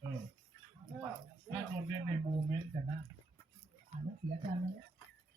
เออถ้าโดนเนี่ยในโมเมนต์จะนั่งอ่านหนังสืออาจารย์ม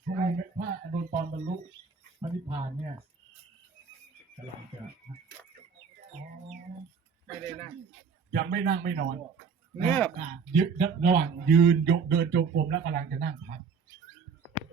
ถ้าโมเมนต์ถ้าโดนตอนบรรลุพระนิพพานเนี่ยกำลังจะอ๋อไม่ได้นั่งยังไม่นั่งไม่นอน เงือบะยึดระหว่างยืนยกเดินจงกรมแล้วกำลังจะนั่งพัก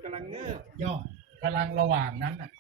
กำลังเงือบย่อกำลังระหว่างนั้นน่ะ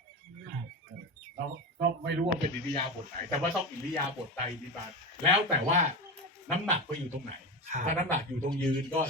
เราก็ไม่รู้ว่าเป็นอิริยาบถไหน แต่ว่าต้องอิริยาบถใดดีบาทแล้วแต่ว่าน้ำหนักไปอยู่ตรงไหน ถ้าน้ำหนักอยู่ตรงยืนก็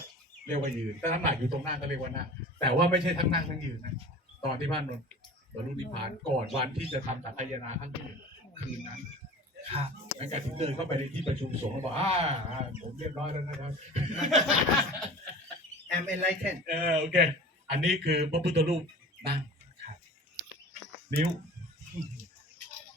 เรียกว่ายืน ถ้าน้ำหนักอยู่ตรงนั่งก็เรียกว่านั่งแต่ว่าไม่ใช่ทั้งนั่งทั้งยืนนะตอนที่บ้านนนท์บรรลุนิพพานก่อนวันที่จะทำสังฆายนาครั้งที่หนึ่งคืนนั้น ครับแล้วก็ถึงเดินเข้าไปในที่ประชุมสงฆ์แล้วบอกอ่าอ่าผมเรียบร้อยแล้วนะครับแอมเอ็นไลเทนเออโอเค อันนี้คือพระพุทธรูปนั่งนิ้ว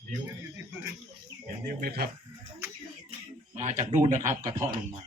นิ้วเห็นนิ้วไหมครับ มาจากนู่นนะครับ กระเทาะลงมา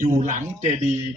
อยู่หลังเจดีย์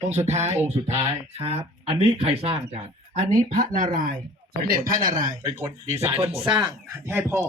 ตรงสุดท้ายองค์สุดท้าย ครับ อันนี้ใครสร้างอาจารย์อันนี้พระนารายณ์สมเด็จพระนารายณ์เป็นคนดีไซเป็นน์คทั้นงหมด สร้างให้พ่อ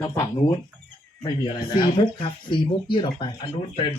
ทางฝั่งนู้นไม่มีอะไรแล้สี่วมุกครับสี่มุกยื่นออกไป อันนู้นเป็น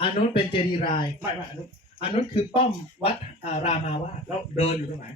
อันนู้นเป็นเจดีย์รายไม่ไม่อันนู้นอันนู้นคือป้อมวัดอ่ารามาวาสแล้วเดินอยู่ตรงไหน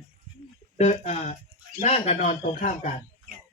เดินอ่านั่งกับนอนตรงข้ามกัน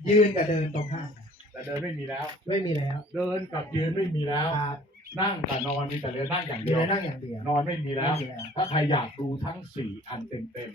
ยืนกับเดินตรงข้ามกันแต่เดินไม่มีแล้ว ไม่มีแล้วเดินกับยืนไม่มีแล้ว ครับนั่งกับนอนมีแต่เรือนั่งอย่างมีเดียว แต่นั่งอย่างเดียวนอนไม่มีแล้วไม่มีแล้ว ถ้าใครอยากดูทั้งสี่อันเต็ม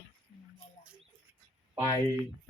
ๆ ไป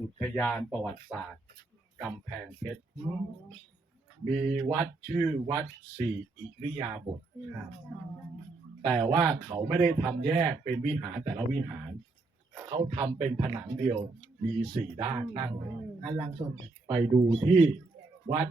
อุทยานประวัติศาสตร์ กำแพงเพชรอืมมีวัดชื่อวัดสี่อิริยาบถครับ แต่ว่าเขาไม่ได้ทำแยกเป็นวิหารแต่ละวิหาร เขาทำเป็นผนังเดียว มีสี่ด้านนั่งเลยอันลังชนกันไปดูที่วัด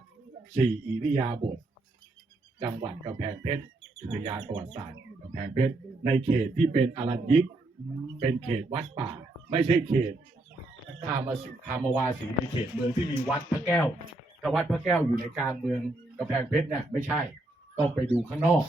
สี่อิริยาบถจังหวัดกำแพงเพชรอุทยานประวัติศาสตร์กำแพงเพชรในเขตที่เป็นอารัญยิก เป็นเขตวัดป่า ไม่ใช่เขต คามสิคามวาสีในเขตเมืองที่มีวัดพระแก้วถ้าวัดพระแก้วอยู่ในกลางเมืองกำแพงเพชรเนี่ยไม่ใช่ ต้องไปดูข้างนอก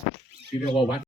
ที่เรียกว่าวัด